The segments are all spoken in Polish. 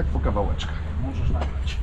Tak po kawałeczkach. Możesz nagrać.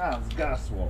A, zgasło.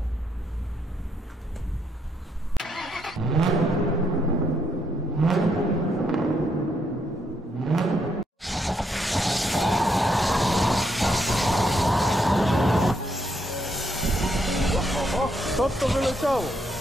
O, co to wyleciało?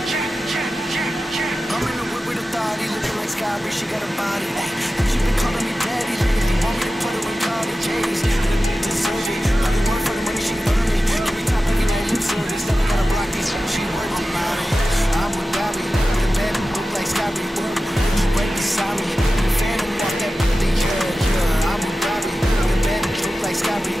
Look like Skybree, ooh, right beside me. The phantom off that really, yeah, yeah. I'm with Bobby, the bad look like Skybree,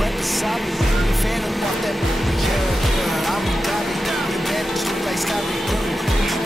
right beside me. The phantom off that really, yeah, yeah. I'm with Bobby, the bad look like Skybree,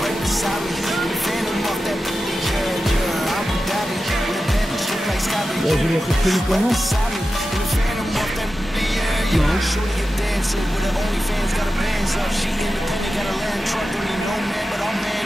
right beside me. The phantom off that really, yeah, yeah. I'm with Bobby, the bad look like Skybree, ooh, Leży jakieś silikonu? beside me. The phantom off that really, yeah, yeah. Shorty a dancer with her OnlyFans, got her bands up. She independent, got a land truck, don't need no man, but I'm man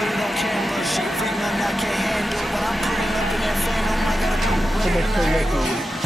up for that. Ooh, put it on camera. She a freak, nothing I can't handle. But I'm putting up in that phantom, oh I gotta it. Chyba to lepiej.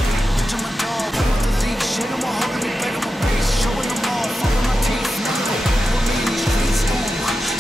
To my dog, I'm with the league shit. I'm a holding me back up a base, showing them all, fucking my teeth. Nothing. Put me in these streets, ooh.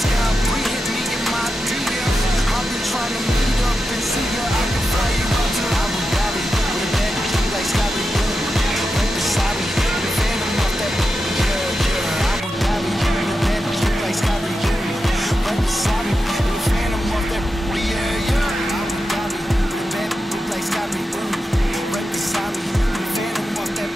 Sky Bree hit me in my DM. I've been trying to meet up and see ya. I can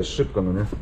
wiesz, szybko, no nie?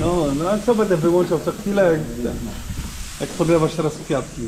No, no a co będę wyłączał co chwilę, jak, jak podlewasz teraz kwiatki.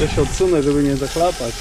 Ja się odsunę, żeby nie zaklapać.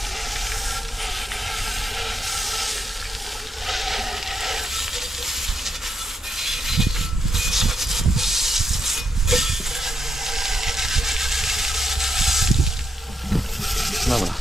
Dobra.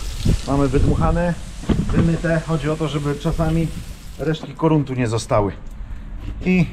Mamy wydmuchane, wymyte. Chodzi o to, żeby czasami resztki koruntu nie zostały. I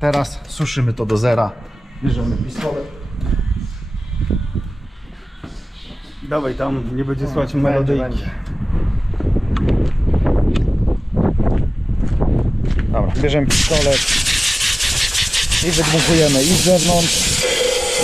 teraz suszymy to do zera. Bierzemy pistolet. Dawaj tam, nie będzie słychać melodyjki. będzie. Dobra, bierzemy pistolet i wydmuchujemy i z zewnątrz,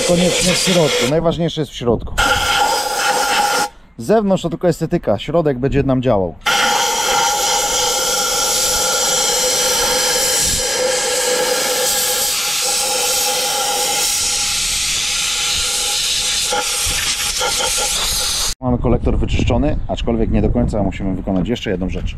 i koniecznie w środku. Najważniejsze jest w środku. Z zewnątrz to tylko estetyka, środek będzie nam działał. Mamy kolektor wyczyszczony, aczkolwiek nie do końca musimy wykonać jeszcze jedną rzecz.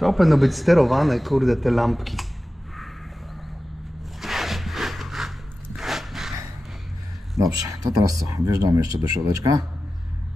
To powinno być sterowane, kurde, te lampki. Dobrze, to teraz co? Wjeżdżamy jeszcze do środeczka.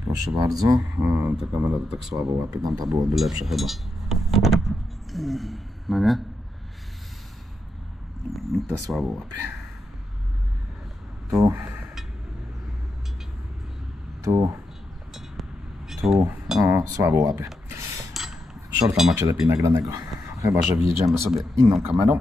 Proszę bardzo. E, Ta kamera to tak słabo łapie, tamta byłoby lepsza chyba. No nie? Ta słabo łapie. Tu. Tu. Tu. O, słabo łapie. Shorta macie lepiej nagranego. Chyba, że wjedziemy sobie inną kamerą.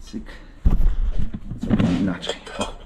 Cyk. Inaczej. O.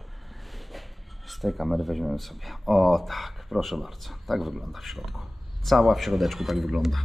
Z tej kamery weźmiemy sobie. O tak, proszę bardzo. Tak wygląda w środku. Cała w środeczku tak wygląda.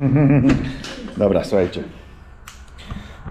Dobra, słuchajcie.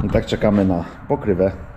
I tak czekamy na pokrywę.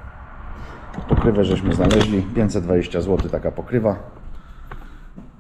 Pokrywę żeśmy znaleźli. 520 zł taka pokrywa,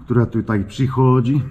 która tutaj przychodzi.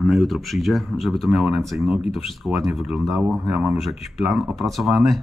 Na jutro przyjdzie, żeby to miało ręce i nogi, to wszystko ładnie wyglądało. Ja mam już jakiś plan opracowany.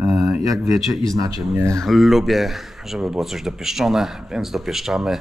E, Jak wiecie i znacie mnie, lubię, żeby było coś dopieszczone, więc dopieszczamy.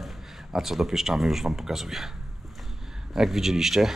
A co dopieszczamy, już Wam pokazuję. Jak widzieliście,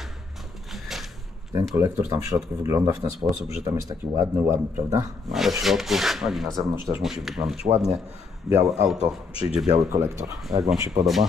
ten kolektor tam w środku wygląda w ten sposób, że tam jest taki ładny, ładny, prawda? No ale w środku, no i na zewnątrz też musi wyglądać ładnie. Białe auto, przyjdzie biały kolektor. Jak Wam się podoba?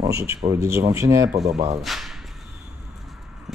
Możecie powiedzieć, że Wam się nie podoba, ale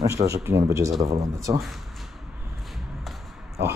myślę, że klient będzie zadowolony, co? O,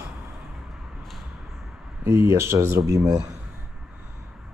i jeszcze zrobimy.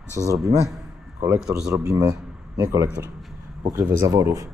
Co zrobimy? Kolektor zrobimy. Nie kolektor. Pokrywę zaworów.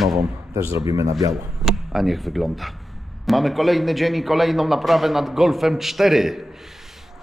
Nową też zrobimy na biało. A niech wygląda. Mamy kolejny dzień i kolejną naprawę nad Golfem 4.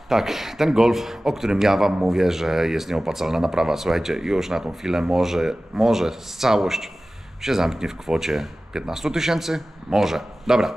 Tak, ten Golf, o którym ja Wam mówię, że jest nieopłacalna naprawa. Słuchajcie, już na tą chwilę może, może z całość się zamknie w kwocie 15 tysięcy? Może. Dobra.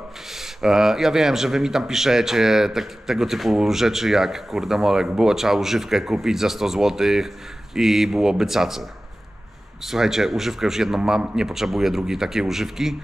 E, Ja wiem, że Wy mi tam piszecie tak, tego typu rzeczy jak, kurde molek, było trzeba używkę kupić za 100 zł i byłoby cacy. Słuchajcie, używkę już jedną mam, nie potrzebuję drugiej takiej używki.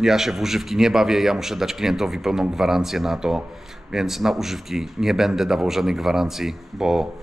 Ja się w używki nie bawię, ja muszę dać klientowi pełną gwarancję na to, więc na używki nie będę dawał żadnej gwarancji, bo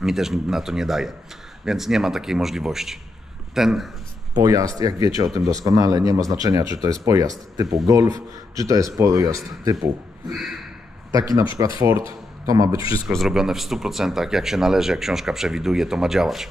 mi też na to nie daje. Więc nie ma takiej możliwości. Ten pojazd, jak wiecie o tym doskonale, nie ma znaczenia, czy to jest pojazd typu Golf, czy to jest pojazd typu taki na przykład Ford, to ma być wszystko zrobione w 100%, jak się należy, jak książka przewiduje, to ma działać.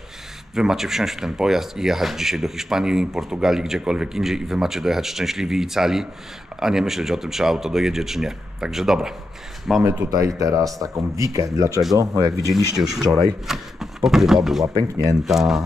Wy macie wsiąść w ten pojazd i jechać dzisiaj do Hiszpanii, Portugalii, gdziekolwiek indziej i wy macie dojechać szczęśliwi i cali, a nie myśleć o tym, czy auto dojedzie, czy nie. Także dobra, mamy tutaj teraz taką wikę. Dlaczego? Bo jak widzieliście już wczoraj, pokrywa była pęknięta.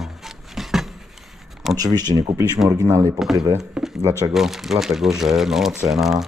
Oczywiście nie kupiliśmy oryginalnej pokrywy. Dlaczego? Dlatego, że no, cena,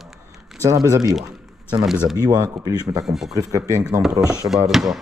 cena by zabiła. Cena by zabiła. Kupiliśmy taką pokrywkę piękną, proszę bardzo.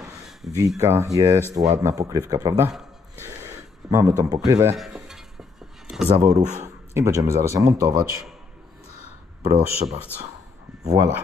Wika jest ładna pokrywka, prawda? Mamy tą pokrywę zaworów i będziemy zaraz ją montować. Proszę bardzo. Voila.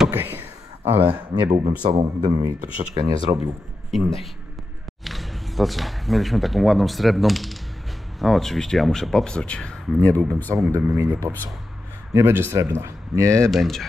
Ok, ale nie byłbym sobą, gdybym jej troszeczkę nie zrobił innej. To co, mieliśmy taką ładną srebrną. No oczywiście ja muszę popsuć. Nie byłbym sobą, gdybym jej nie popsuł. Nie będzie srebrna. Nie będzie.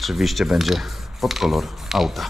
Oczywiście będzie pod kolor auta.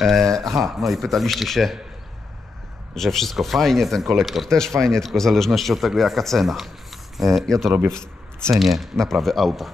E, aha, no i pytaliście się, że wszystko fajnie, ten kolektor też fajnie, tylko w zależności od tego jaka cena. E, ja to robię w cenie naprawy auta.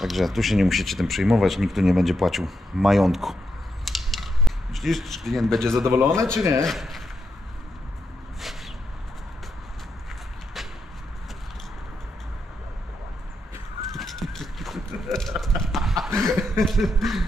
Także tu się nie musicie tym przejmować, nikt tu nie będzie płacił majątku. Myślisz, czy klient będzie zadowolony, czy nie?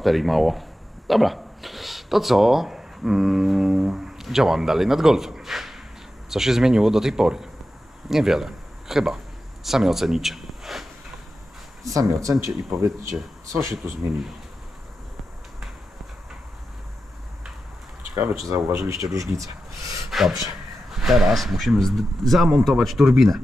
baterii mało. Dobra. To co? Mm, działamy dalej nad golfem. Co się zmieniło do tej pory? Niewiele. Chyba. Sami ocenicie. Sami ocencie i powiedzcie, co się tu zmieniło. Ciekawe, czy zauważyliście różnicę. Dobrze. Teraz musimy zamontować turbinę.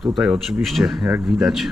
Tutaj oczywiście, jak widać,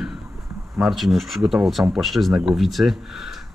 Marcin już przygotował całą płaszczyznę głowicy.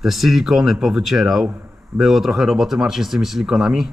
Te silikony powycierał. Było trochę roboty, Marcin, z tymi silikonami?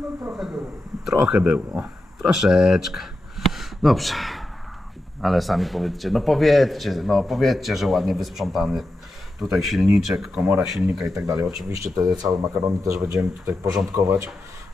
No trochę było. Trochę było. Troszeczkę. Dobrze. Ale sami powiedzcie, no powiedzcie, no powiedzcie, że ładnie wysprzątany. Tutaj silniczek, komora silnika i tak dalej. Oczywiście te całe makarony też będziemy tutaj porządkować.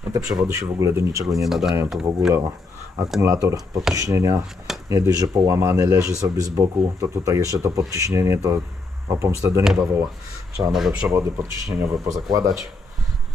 No te przewody się w ogóle do niczego nie nadają, to w ogóle o, akumulator podciśnienia nie dość, że połamany leży sobie z boku, to tutaj jeszcze to podciśnienie to o pomstę do nieba woła. Trzeba nowe przewody podciśnieniowe pozakładać,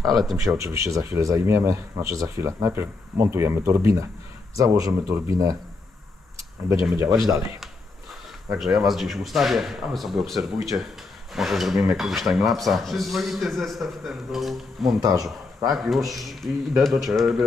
ale tym się oczywiście za chwilę zajmiemy. Znaczy za chwilę. Najpierw montujemy turbinę. Założymy turbinę i będziemy działać dalej. Także ja Was gdzieś ustawię, a Wy sobie obserwujcie. Może zrobimy jakiegoś timelapsa Przyzwoity zestaw ten do... montażu. Tak, już idę do Ciebie.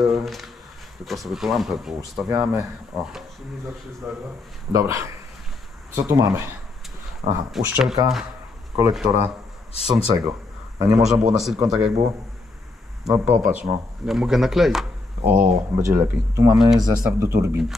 Tylko sobie tu lampę poustawiamy. O, się mi zawsze zdarza. dobra. Co tu mamy? Aha, uszczelka kolektora ssącego. A nie można było na silikon tak jak było? No popatrz, no. Ja mogę nakleić. O, będzie lepiej. Tu mamy zestaw do turbin.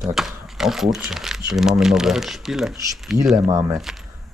Tak. O kurczę, czyli mamy nowe Nawet szpile. szpile mamy.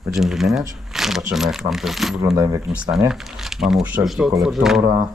Będziemy wymieniać? Zobaczymy jak tam te wyglądają w jakim stanie. Mamy uszczelki kolektora,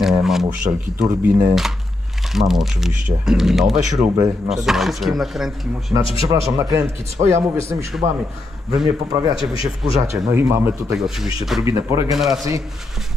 e, mamy uszczelki turbiny, mamy oczywiście nowe śruby. No, Przede słuchajcie. wszystkim nakrętki musi Znaczy, przepraszam, nakrętki. Co ja mówię z tymi śrubami? Wy mnie poprawiacie, wy się wkurzacie. No i mamy tutaj oczywiście turbinę po regeneracji.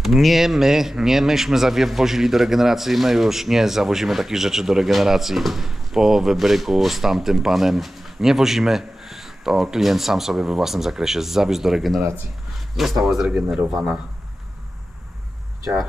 Nie my, nie myśmy zawozili do regeneracji. My już nie zawozimy takich rzeczy do regeneracji. Po wybryku z tamtym panem nie wozimy. To klient sam sobie we własnym zakresie zawiózł do regeneracji. Została zregenerowana. Ciach.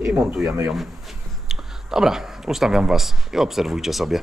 I montujemy ją. Dobra, ustawiam Was i obserwujcie sobie.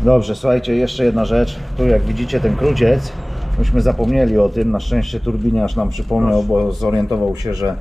Dobrze, słuchajcie, jeszcze jedna rzecz. Tu jak widzicie ten kruciec, myśmy zapomnieli o tym. Na szczęście turbiniarz nam przypomniał, bo zorientował się, że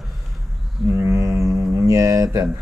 mm, nie ten.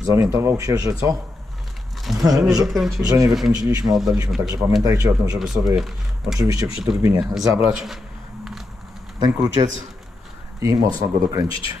Zorientował się, że co? Że nie wykręciliśmy. Że nie wykręciliśmy, oddaliśmy. Także pamiętajcie o tym, żeby sobie oczywiście przy turbinie zabrać ten kruciec i mocno go dokręcić.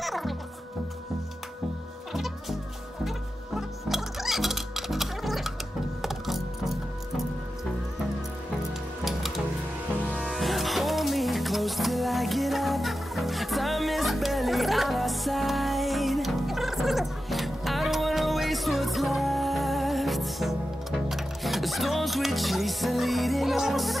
Storms we chase are leading us,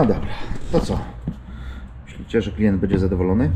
No dobra, to co? Myślicie, że klient będzie zadowolony?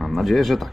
Mam nadzieję, że tak.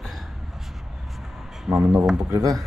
Mamy nową pokrywę,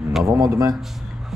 nową odmę.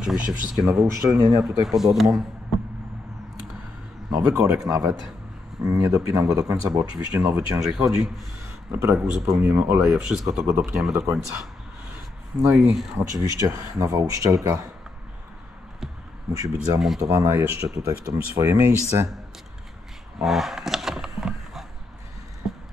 Oczywiście wszystkie nowe uszczelnienia tutaj pod odmą. Nowy korek nawet. Nie dopinam go do końca, bo oczywiście nowy ciężej chodzi. Dopiero jak uzupełnimy oleje, wszystko to go dopniemy do końca. No i oczywiście nowa uszczelka musi być zamontowana jeszcze tutaj w to swoje miejsce. O,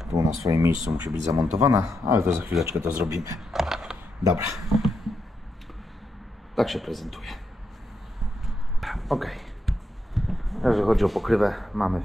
tu na swoim miejscu musi być zamontowana, ale to za chwileczkę to zrobimy. Dobra. Tak się prezentuje. Ok. Jeżeli chodzi o pokrywę, mamy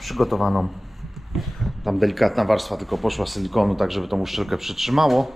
przygotowaną. Tam delikatna warstwa tylko poszła silikonu, tak żeby tą uszczelkę przytrzymało.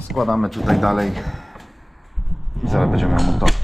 Składamy tutaj dalej i zaraz będziemy montować.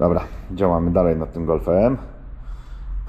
Dobra, działamy dalej nad tym Golfem.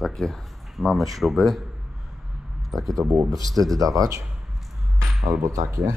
Takie mamy śruby. Takie to byłoby wstyd dawać. Albo takie.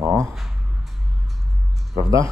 O. Prawda?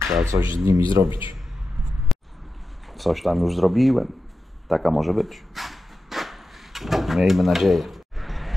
Trzeba coś z nimi zrobić. Coś tam już zrobiłem. Taka może być. Miejmy nadzieję.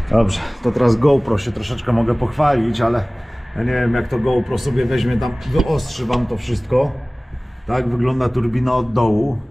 Dobrze, to teraz GoPro się troszeczkę mogę pochwalić, ale ja nie wiem jak to GoPro sobie weźmie tam, wyostrzy Wam to wszystko. Tak wygląda turbina od dołu,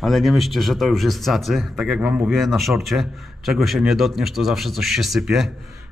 ale nie myślcie, że to już jest cacy. Tak jak Wam mówiłem na szorcie, czego się nie dotniesz, to zawsze coś się sypie.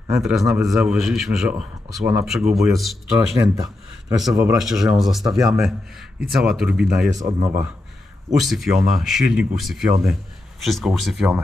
No, teraz nawet zauważyliśmy, że osłona przegubu jest trzaśnięta. Teraz sobie wyobraźcie, że ją zostawiamy i cała turbina jest od nowa usyfiona, silnik usyfiony, wszystko usyfione.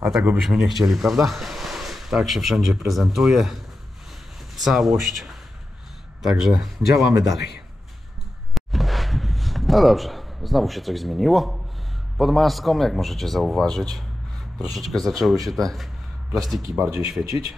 A tego byśmy nie chcieli, prawda? Tak się wszędzie prezentuje. Całość. Także działamy dalej. No dobrze, znowu się coś zmieniło. Pod maską, jak możecie zauważyć, troszeczkę zaczęły się te plastiki bardziej świecić.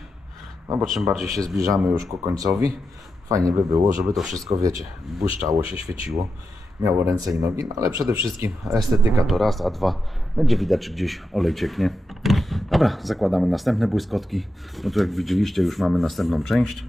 No bo czym bardziej się zbliżamy już ku końcowi, fajnie by było, żeby to wszystko, wiecie, błyszczało się, świeciło, miało ręce i nogi, no ale przede wszystkim estetyka to raz, a dwa, będzie widać, czy gdzieś olej cieknie. Dobra, zakładamy następne błyskotki. No tu jak widzieliście, już mamy następną część.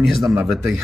Nie znam nawet tej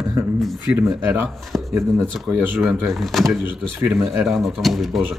firmy Era. Jedyne co kojarzyłem, to jak mi powiedzieli, że to jest firmy Era, no to mówię, Boże,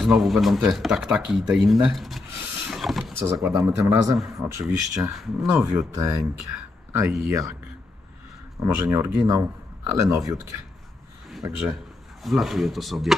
znowu będą te taktaki i te inne. Co zakładamy tym razem? Oczywiście nowiuteńkie. A jak? No może nie oryginał, ale nowiutkie. Także wlatuje to sobie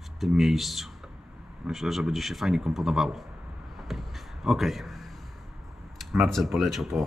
w tym miejscu. Myślę, że będzie się fajnie komponowało. Ok. Marcel poleciał po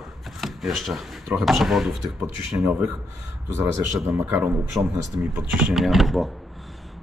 jeszcze trochę przewodów tych podciśnieniowych. Tu zaraz jeszcze ten makaron uprzątnę z tymi podciśnieniami, bo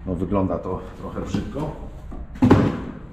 no, wygląda to trochę brzydko.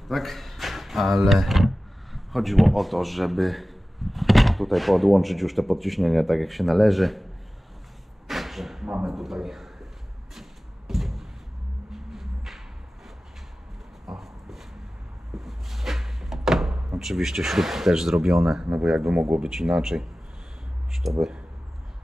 Tak? Ale chodziło o to, żeby tutaj podłączyć już te podciśnienia tak jak się należy. Także mamy tutaj Oczywiście śrubki też zrobione, no bo jakby mogło być inaczej. Już to by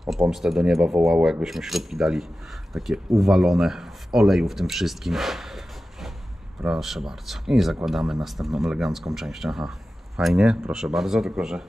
o pomstę do nieba wołało, jakbyśmy śrubki dali takie uwalone w oleju w tym wszystkim. Proszę bardzo. I zakładamy następną elegancką część. Aha, fajnie, proszę bardzo, tylko że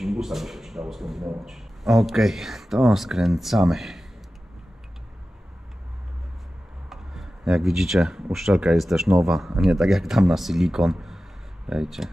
imbusa by się przydało skombinować. Ok, to skręcamy. Jak widzicie, uszczelka jest też nowa, a nie tak jak tam na silikon. Dajcie.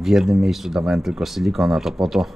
W jednym miejscu dawałem tylko silikon, a to po to,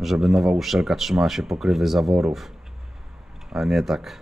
żeby nowa uszczelka trzymała się pokrywy zaworów, a nie tak.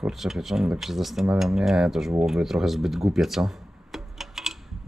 Kurczę pieczony, tak się zastanawiam, nie, to już byłoby trochę zbyt głupie, co?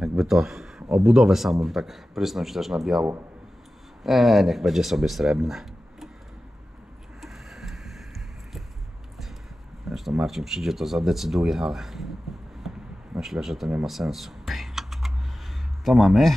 Jakby to obudowę samą tak prysnąć też na biało. E, niech będzie sobie srebrne. Zresztą Marcin przyjdzie, to zadecyduje, ale myślę, że to nie ma sensu. To mamy.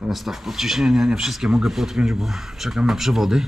Teraz tak, podciśnienia nie wszystkie mogę podpiąć, bo czekam na przewody.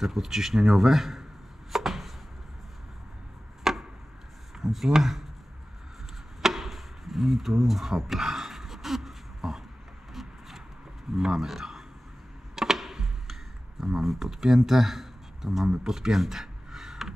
Te podciśnieniowe. Hopla. I tu hopla. O. Mamy to. To mamy podpięte. To mamy podpięte.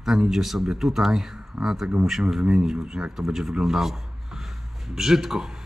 Ten idzie sobie tutaj, ale tego musimy wymienić, bo jak to będzie wyglądało. Brzydko.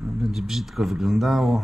Będzie brzydko wyglądało,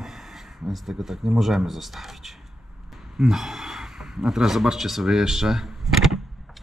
więc tego tak nie możemy zostawić. No, a teraz zobaczcie sobie jeszcze,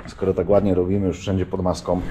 skoro tak ładnie robimy już wszędzie pod maską,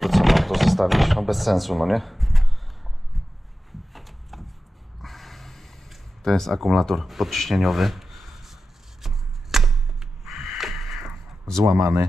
to co mam to zostawić? No bez sensu, no nie? To jest akumulator podciśnieniowy. Złamany.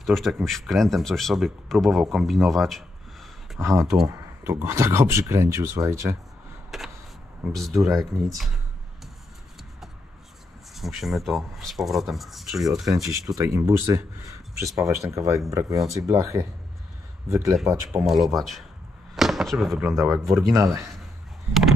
Ktoś jakimś wkrętem coś sobie próbował kombinować. Aha, tu, tu go, tak go przykręcił, słuchajcie. Bzdura jak nic. Musimy to z powrotem, czyli odkręcić tutaj imbusy, przyspawać ten kawałek brakującej blachy, wyklepać, pomalować, żeby wyglądało jak w oryginale,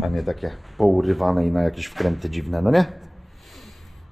a nie takie pourywane i na jakieś wkręty dziwne, no nie?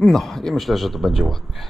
No i myślę, że to będzie ładnie.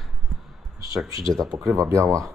Jeszcze jak przyjdzie ta pokrywa biała,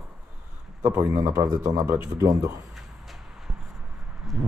to powinno naprawdę to nabrać wyglądu.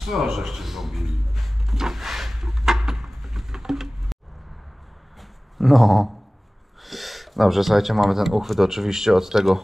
Co żeście zrobili? No. Dobrze, słuchajcie, mamy ten uchwyt oczywiście od tego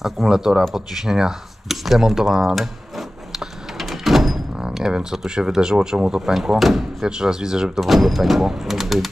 akumulatora podciśnienia zdemontowany. Nie wiem co tu się wydarzyło, czemu to pękło. Pierwszy raz widzę, żeby to w ogóle pękło. Nigdy,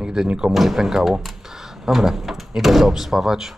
nigdy nikomu nie pękało. Dobra, idę to obspawać.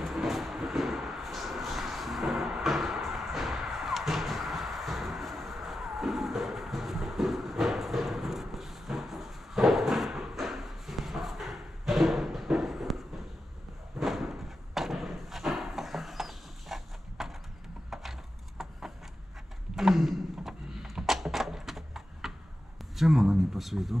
Czemu ona nie pasuje tu?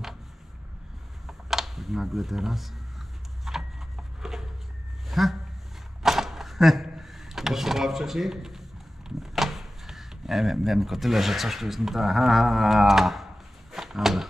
Tak nagle teraz. Ha? Pasowała wcześniej? Nie wiem, wiem tylko tyle, że coś tu jest nie tak. Ha! Dobra,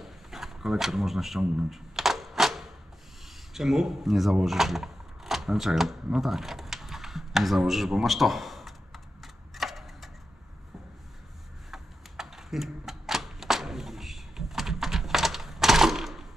kolektor można ściągnąć. Czemu? Nie założysz go. Dlaczego? No tak. Nie założysz, bo masz to.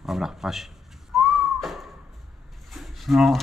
Dobra, paś. No,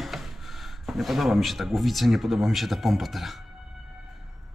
nie podoba mi się ta głowica, nie podoba mi się ta pompa teraz.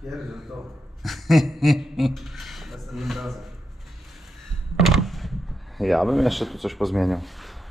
Pierdziel to. Następnym razem. Ja bym jeszcze tu coś pozmieniał.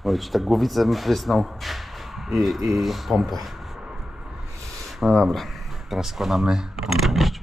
Mówię ci, tak głowicę bym prysnął i, i pompę. No dobra, teraz składamy tą część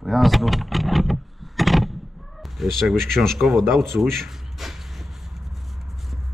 pojazdu. Jeszcze jakbyś książkowo dał coś,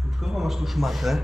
Krótkowo masz tu szmatę.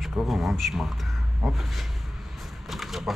książkowo mam szmatę. Op. No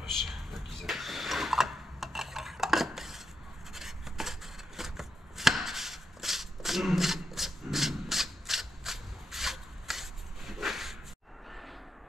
proszę, taki.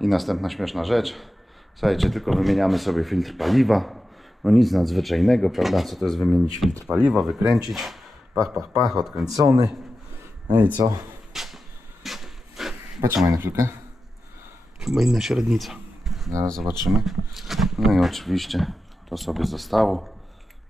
I następna śmieszna rzecz. Słuchajcie, tylko wymieniamy sobie filtr paliwa. No nic nadzwyczajnego, prawda? Co to jest wymienić filtr paliwa, wykręcić. Pach, pach, pach, odkręcony. No i co? Patrzmy na chwilkę. Chyba inna średnica. Zaraz zobaczymy. No i oczywiście to sobie zostało.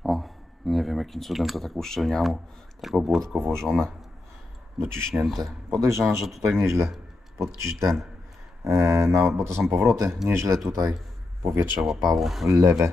O, nie wiem jakim cudem to tak uszczelniało. Tego było tylko włożone, dociśnięte. Podejrzewam, że tutaj nieźle podciś ten, e, no, bo to są powroty, nieźle tutaj powietrze łapało, lewe.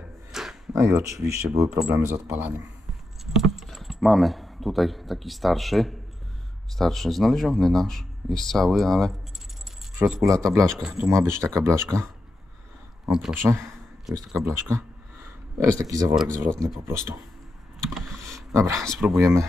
No i oczywiście były problemy z odpalaniem. Mamy tutaj taki starszy, starszy znaleziony nasz, jest cały, ale w środku lata blaszka. Tu ma być taka blaszka. O proszę, tu jest taka blaszka. To jest taki zaworek zwrotny po prostu. Dobra, spróbujemy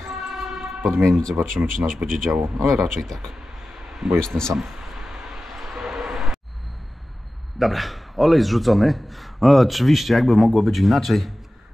podmienić, zobaczymy czy nasz będzie działał, ale raczej tak, bo jest ten sam. Dobra, olej zrzucony. O, oczywiście, jakby mogło być inaczej,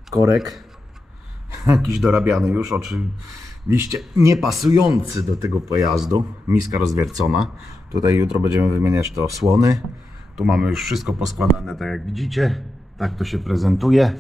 korek jakiś dorabiany już, oczywiście niepasujący do tego pojazdu, miska rozwiercona. Tutaj jutro będziemy wymieniać te osłony. Tu mamy już wszystko poskładane, tak jak widzicie. Tak to się prezentuje.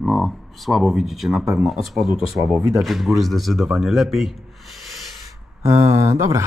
No, słabo widzicie na pewno. Od spodu to słabo widać, od góry zdecydowanie lepiej. E, dobra,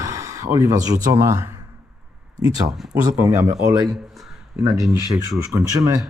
oliwa zrzucona. I co? Uzupełniamy olej i na dzień dzisiejszy już kończymy.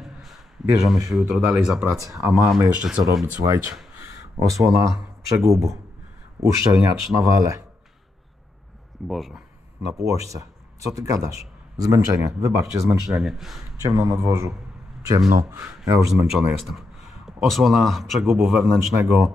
Bierzemy się jutro dalej za pracę, a mamy jeszcze co robić, słuchajcie. Osłona przegubu. Uszczelniacz na wale. Boże, na półośce. Co ty gadasz? Zmęczenie. Wybaczcie, zmęczenie. Ciemno na dworzu. Ciemno. Ja już zmęczony jestem. Osłona przegubu wewnętrznego.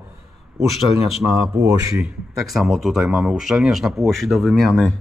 Uszczelniacz na półosi. Tak samo tutaj mamy uszczelniacz na półosi do wymiany.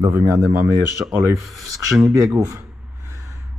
Do wymiany mamy jeszcze olej w skrzyni biegów.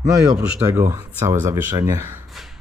No i oprócz tego całe zawieszenie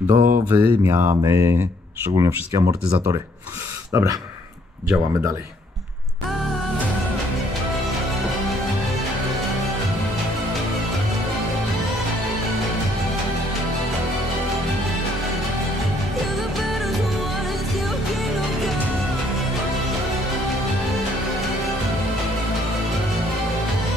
do wymiany. Szczególnie wszystkie amortyzatory. Dobra, działamy dalej.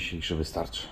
Dzisiejszy wystarczy.